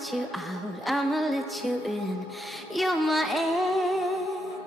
let you out, I'ma let you in. You're my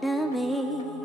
enemy.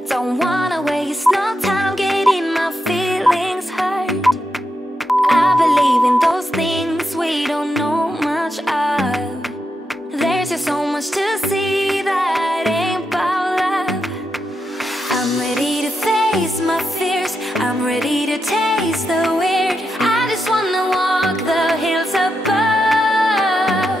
to taste the weird. I just wanna walk the hills above.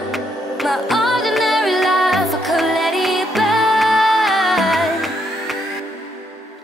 My ordinary life, I could let it burn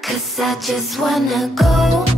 Cause I just wanna go